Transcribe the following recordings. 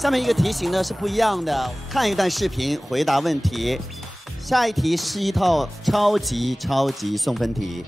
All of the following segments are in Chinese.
下面一个题型呢是不一样的，看一段视频回答问题。下一题是一套超级超级送分题。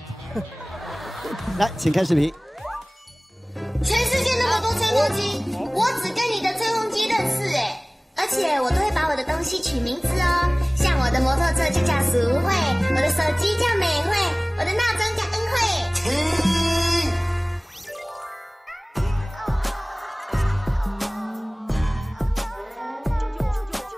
来，请看视频。全世界那么多吹风机，我只跟你的吹风机认识哎，而且我都会把我的东西取名字哦，像我的摩托车就叫俗慧，我的手机叫美慧，我的闹钟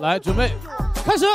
来，准备，开始。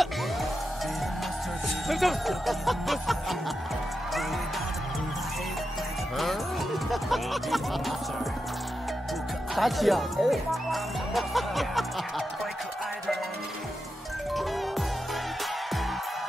等等。啥题啊？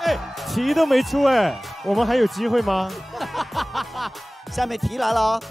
哎，题都没出哎，我们还有机会吗？下面题来了哦，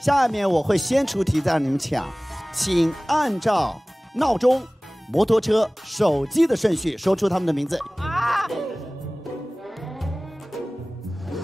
下面我会先出题，再让你们抢，请按照闹钟、摩托车、手机的顺序说出他们的名字。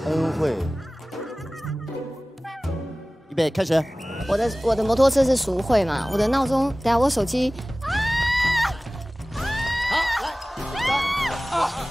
恩惠，预备，开始。我的我的摩托车是淑慧嘛，我的闹钟，等下我手机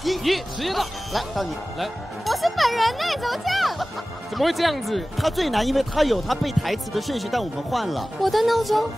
一，一，时间到，来到你，来，我是本人呢，怎么这样？怎么会这样子？他最难，因为他有他背台词的顺序，但我们换了。我的闹钟，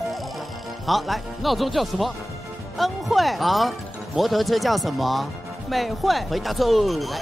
好，来，闹钟叫什么？恩惠，好，摩托车叫什么？美惠，回答错误，来，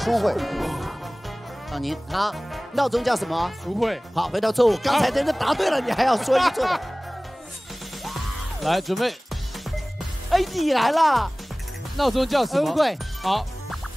淑慧，到您，好，闹钟叫什么？淑慧，好，回答错误。刚才人家答对了，你还要说一错的。来，准备，哎，你来了，闹钟叫什么？恩惠，好，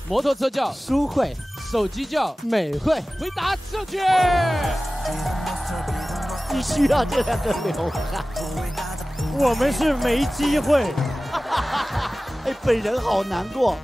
摩托车叫淑慧，手机叫美惠，回答正确。你需要这样的流汗。我们是没机会。哎，本人好难过。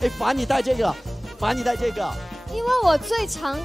哎，罚你带这个，罚你带这个。因为我最常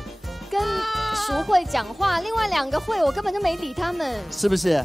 跟熟慧讲话，另外两个会我根本就没理他们。是不是？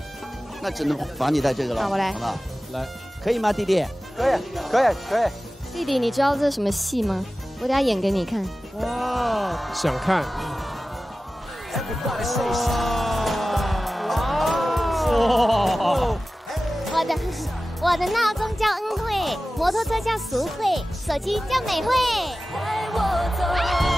那只能罚你带这个了。好我来好不好？来，可以吗，弟弟？可以，可以，可以。弟弟，你知道这是什么戏吗？我等下演给你看。哇，想看。哇！我的我的闹钟叫恩惠，摩托车叫淑慧，手机叫美惠。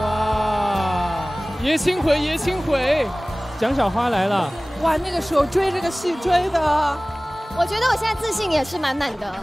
哇！爷青回，爷青回，蒋小花来了。哇，那个时候追这个戏追的，我觉得我现在自信也是满满的。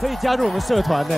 可以加入我们社团呢。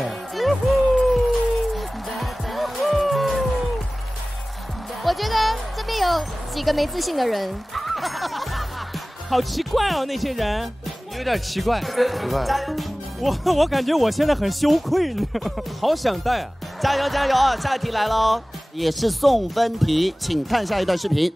我觉得这边有几个没自信的人。好奇怪哦，那些人有点奇怪。奇怪。我我感觉我现在很羞愧，你知道吗？好想带啊！加油加油啊！下一题来喽，也是送分题，请看下一段视频。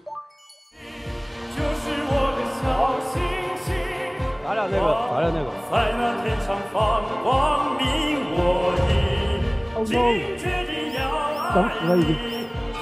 就是我的小星星，咱俩那个，咱俩那个。在那天上放光明，我已经决定要爱你，就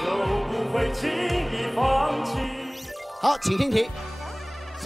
不会轻。好，请听题。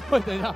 等一下，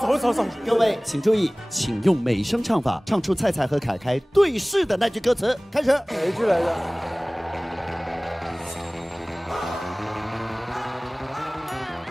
走走走，各位请注意，请用美声唱法唱出菜菜和凯凯对视的那句歌词。开始。哪一句来着？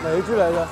哪一句来着？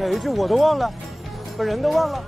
哪一句我都忘了，本人都忘了。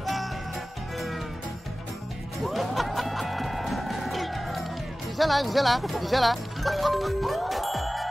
你先来，你先来，你先来。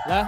来，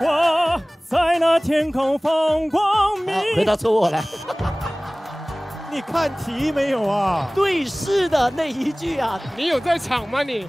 我在那天空放光明。回答错误来。你看题没有啊？对视的那一句啊，你有在场吗？你，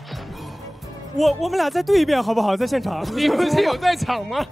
我我们俩再对一遍好不好？在现场。你不是有在场吗？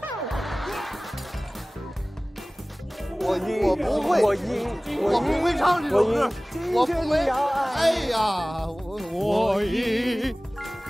我应，我不会，我应，我不会唱这首歌，我不会。哎呀，我我已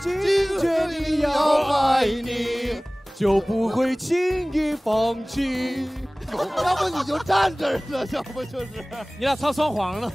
坚决地要爱你，就不会轻易放弃。要不你就站这儿呢，要不就是。你俩唱双簧了。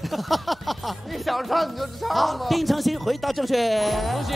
你想唱你就唱好，嘛。丁程鑫回答正确。恭喜，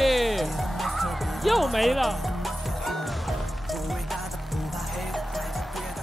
又没了。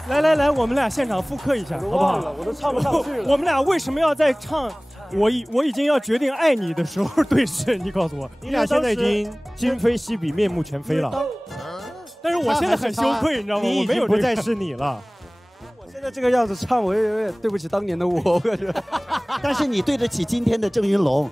来来来，我们俩现场复刻一下，好不好？我都唱不上去了。我们俩为什么要在唱我已我已经要决定爱你的时候对视？你告诉我，你俩现在已经今非昔比，面目全非了。但是我现在很羞愧，你知道吗？你已我没有不再是你了。我现在这个样子唱，我也有点对不起当年的我，我感觉。但是你对得起今天的郑云龙。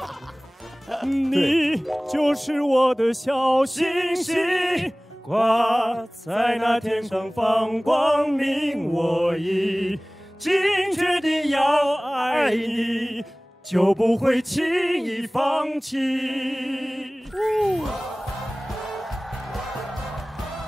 你就是我的小星星，挂在那天上放光明。我已经决定要爱你，就不会轻易放弃。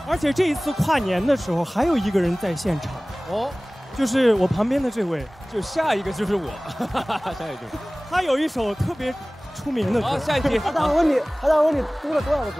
而且这一次跨年的时候，还有一个人在现场，哦，就是我旁边的这位，就下一个就是我，下一个。他有一首特别出名的歌。好，下一题。他想问你，他想问你读了多少个字？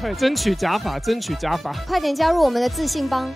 快争取假发，争取假发。快点加入我们的自信帮。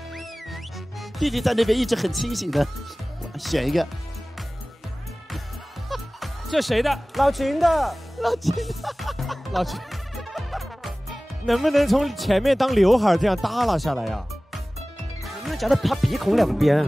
弟弟在那边一直很清醒的选一个。这谁的？老秦的。老秦的。老秦。能不能从前面当刘海这样耷拉下来呀？能不能夹在他鼻孔两边？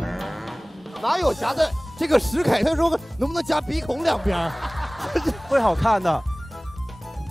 哪有夹在这个石凯他说能不能夹鼻孔两边？会好看的。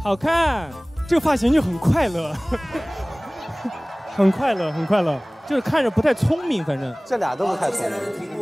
好看，这个发型就很快乐，很快乐，很快乐，就是看着不太聪明，反正这俩都不太聪明。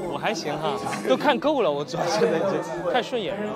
我还行哈，都看够了，我主要现在就看顺眼了。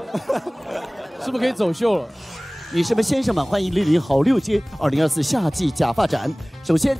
是不是可以走秀了？女士们、先生们，欢迎莅临好六街二零二四夏季假发展。首先，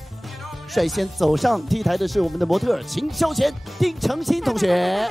率先走上 T 台的是我们的模特秦霄贤、丁程鑫同学。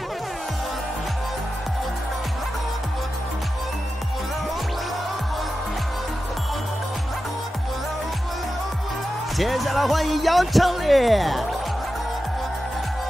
接下来欢迎杨丞琳、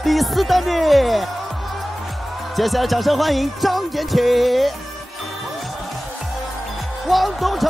李斯丹妮。接下来掌声欢迎张延启。汪东城，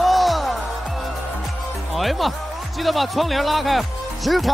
哎呀妈！记得把窗帘拉开。石凯，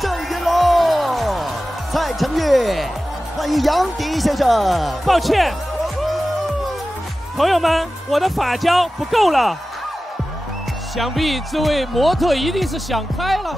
郑云龙，蔡成玉，欢迎杨迪先生。抱歉，朋友们，我的发胶不够了。想必这位模特一定是想开了，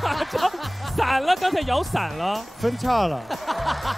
发胶散了，刚才摇散了，分叉了。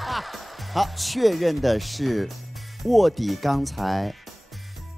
好，确认的是卧底刚才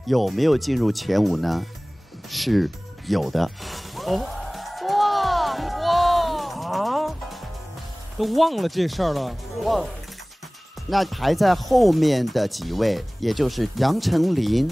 有没有进入前五呢？是有的。哦，哇哇啊！都忘了这事儿了。忘了。那排在后面的几位，也就是杨丞琳、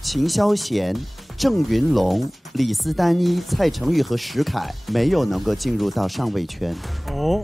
秦霄贤、郑云龙、李斯丹妮、蔡成玉和石凯，没有能够进入到上位圈。哦。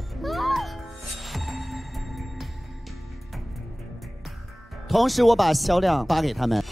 同时，我把销量发给他们。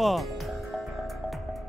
哇，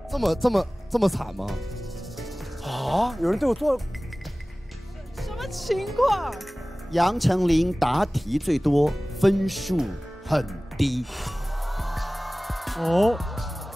这么这么这么惨吗？啊！有人对我做什么情况？杨丞琳答题最多，分数很低。哦，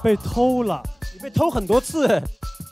被偷了，你被偷很多次，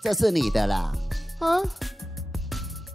这是你的啦。啊！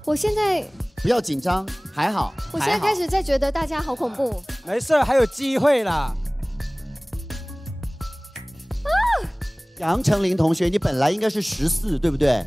我现在不要紧张，还好。我现在开始在觉得大家好恐怖。没事，还有机会啦。杨丞琳同学，你本来应该是十四，对不对？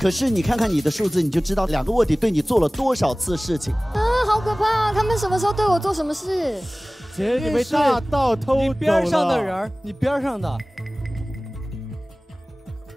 可是你看看你的数字，你就知道两个卧底对你做了多少次事情。啊，好可怕！他们什么时候对我做什么事？姐，你被大盗偷你边上的人，你边上的。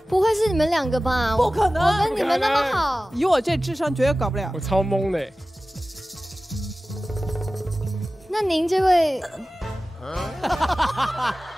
不会是你们两个吧？不可能，我跟你们那么好，以我这智商绝对搞不了。我超懵的。那您这位，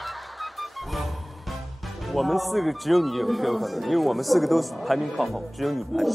我们四个只有你有有可能，因为我们四个都是排名靠后，只有你排名。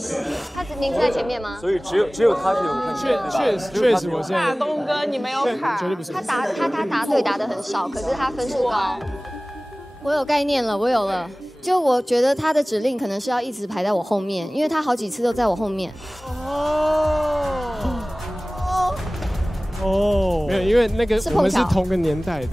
他您是在前面吗？所以只有只有他是有可能。确确实确实，我现在大东哥，你没有卡，绝对不是。他答他他答对答的很少，可是他分数高。我有概念了，我有了。就我觉得他的指令可能是要一直排在我后面，因为他好几次都在我后面。哦哦，没有，因为那个是我们是同个年代的。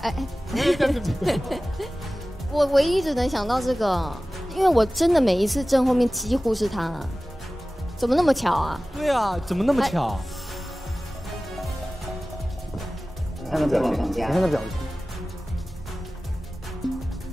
哎哎，我唯一只能想到这个，因为我真的每一次正后面几乎是他，怎么那么巧啊？对啊，怎么那么巧？你看他表情，你看他表情。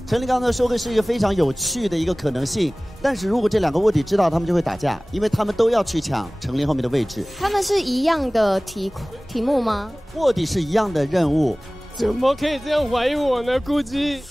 陈立刚才说的是一个非常有趣的一个可能性，但是如果这两个卧底知道，他们就会打架，因为他们都要去抢程琳后面的位置。他们是一样的题题目吗？卧底是一样的任务，怎么可以这样怀疑我呢？估计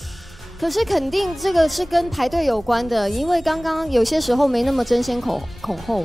可是肯定这个是跟排队有关的，因为刚刚有些时候没那么争先恐恐后。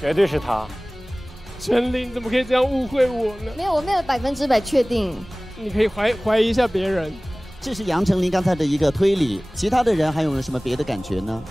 绝对是他。陈琳怎么可以这样误会我呢？没有，我没有百分之百确定。你可以怀怀疑一下别人。这是杨丞琳刚才的一个推理，其他的人还有没有什么别的感觉呢？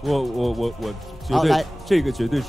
我我我我绝对好来这个绝对是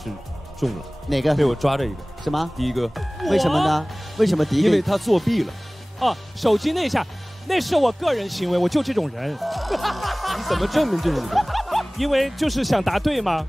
中了，哪个被我抓着一个？什么？第一个？为什么呢？为什么第一个？因为他作弊了。啊，手机那下，那是我个人行为，我就这种人。你怎么证明这种人？因为就是想答对吗？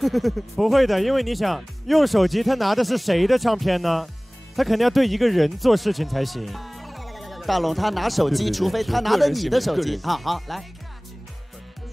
不会的，因为你想用手机，他拿的是谁的唱片呢？他肯定要对一个人做事情才行。大龙他拿手机，对对对除非他拿的你的手机。啊好来，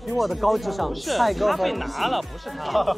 凭我的高智商，是蔡哥他被拿了，不是他。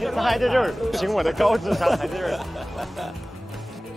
他还在这儿，凭我的高智商还在这儿。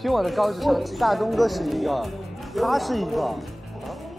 凭我的高智商，大东哥是一个，他是一个，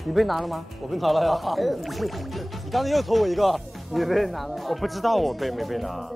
你被拿了吗？我被拿了呀。你 刚才又偷我一个，你被拿了吗？我不知道我被没被拿。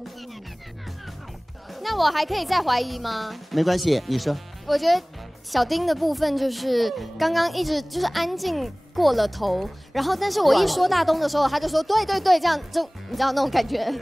那我还可以再怀疑吗？没关系，你说。我觉得小丁的部分就是刚刚一直就是安静过了头，然后但是我一说大东的时候，他就说对对对，这样就你知道那种感觉。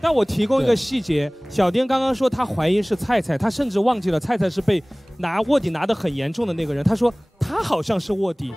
但我提供一个细节，小丁刚刚说他怀疑是菜菜，他甚至忘记了菜菜是被拿卧底拿得很严重的那个人。他说他好像是卧底，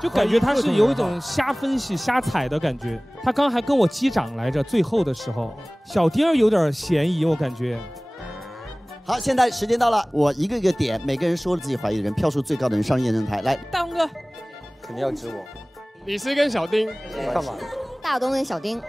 就感觉他是有一种瞎分析、瞎踩的感觉。他刚还跟我击掌来着，最后的时候，小丁儿有点嫌疑，我感觉。好，现在时间到了，我一个一个点，每个人说了自己怀疑的人，票数最高的人上验证台来。大东哥，肯定要指我。李斯跟小丁干嘛？大东跟小丁，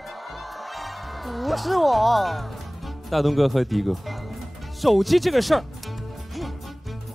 不是我。大东哥和迪哥，手机这个事儿，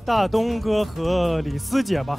大东哥和李思姐吧。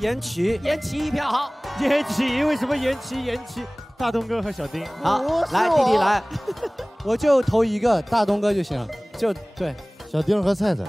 延琪，延琪一票好。延琪为什么延琪？延琪，大东哥和小丁。好，来弟弟来，我就投一个大东哥就行了，就对。小丁和菜菜，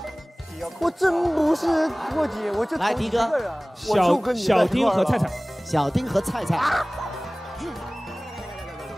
我真不是卧底，我就来迪哥，小小丁和菜菜，小丁和菜菜。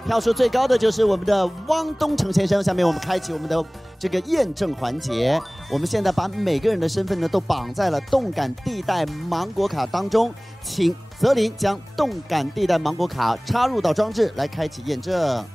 票数最高的就是我们的汪东城先生。下面我们开启我们的这个验证环节。我们现在把每个人的身份呢都绑在了动感地带芒果卡当中，请泽林将动感地带芒果卡插入到装置来开启验证。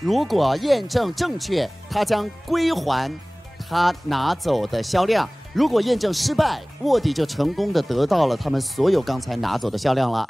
如果验证正确，他将归还他拿走的销量；如果验证失败，卧底就成功的得到了他们所有刚才拿走的销量了。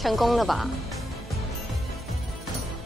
成功了吧？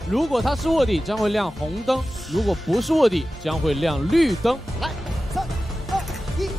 如果他是卧底，将会亮红灯；如果不是卧底，将会亮绿灯。来，三二一。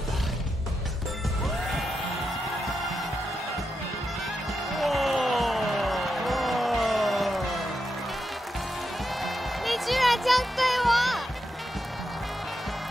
你居然这样对我！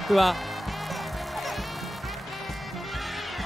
对吧？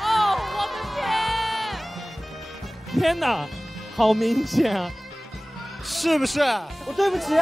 哦，我的天！天哪，好明显啊！是不是？我对不起。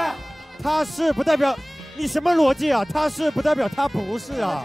他是不代表你什么逻辑啊？他是不代表他不是啊。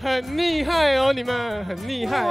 很厉害哦，你们很厉害。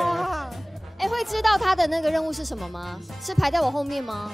哎，会知道他的那个任务是什么吗？是排在我后面吗？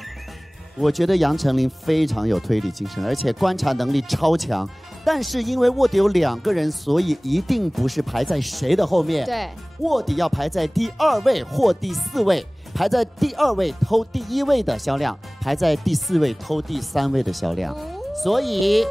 我觉得杨丞琳非常有推理精神，而且观察能力超强。但是因为卧底有两个人，所以一定不是排在谁的后面。对，卧底要排在第二位或第四位，排在第二位偷第一位的销量，排在第四位偷第三位的销量。所以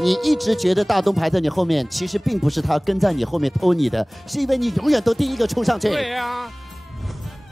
你一直觉得大东排在你后面，其实并不是他跟在你后面偷你的，是因为你永远都第一个冲上去。对呀、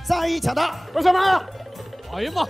三二一，抢答！为什么？哎呀妈，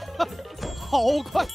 好快！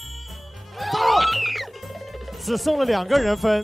只送了两个人分。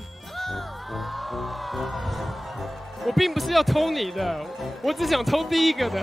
我并不是要偷你的，我只想偷第一个的。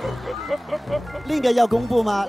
另一个要公布吗？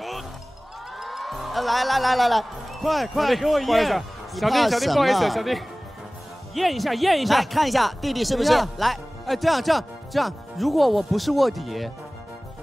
啊来来来来来，快快给我不好意思啊验！小弟，小弟，不好意思，小弟，验一下，验一来下，看一下弟弟是不是？来，哎，这样这样这样，如果我不是卧底，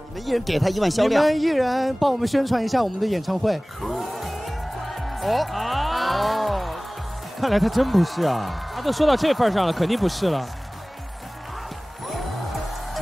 你们一人给他一万销量。你们一人帮我们宣传一下我们的演唱会。哦哦，看来他真不是啊。他都说到这份上了，肯定不是了。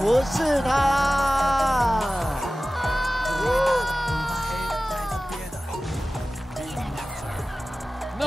不是他。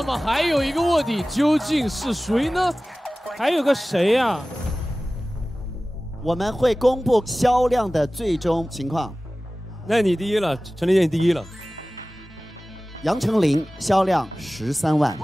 那么还有一个卧底究竟是谁呢？还有个谁呀、我们会公布销量的最终情况。那你第一了，陈立健第一了。杨丞琳销量十三万，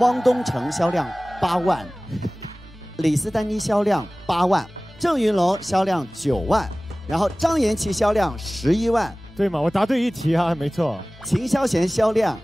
汪东城销量八万，李斯丹妮销量八万，郑云龙销量九万，然后张延琪销量十一万，对嘛？我答对一题啊，没错。秦霄贤销量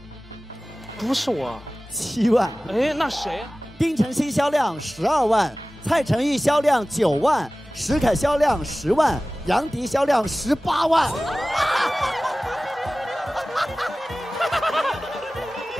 不是我，七万，哎，那谁？丁程鑫销量十二万，蔡成玉销量九万，石凯销量十万，杨迪销量十八万。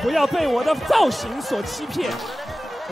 不要被我的造型所欺骗，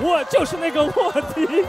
我就是那个卧底。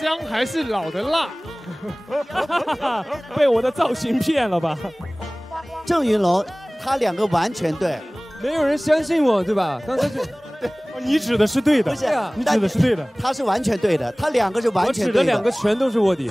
姜还是老的辣，被我的造型骗了吧？郑云龙，他两个完全对，没有人相信我，对吧？刚才就，你指的是对的，不是你指的是对的，他是完全对的，他两个是完全对的。指的两个全都是卧底。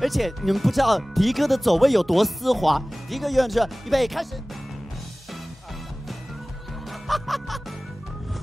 而且你们不知道迪哥的走位有多丝滑。迪哥永远说：“预备，开始。”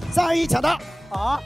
三二一，抢答！啊！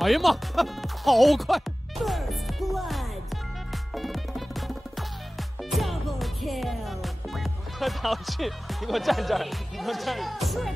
哎呀妈，好快！快跑去！你给我站这儿！你给我站这儿！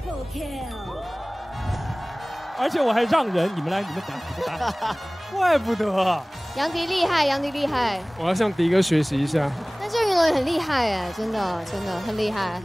而且我还让人，你们来，你们打，你们打。怪不得。杨迪厉害，杨迪厉害。我要向迪哥学习一下。但郑云龙也很厉害哎，真的真的很厉害。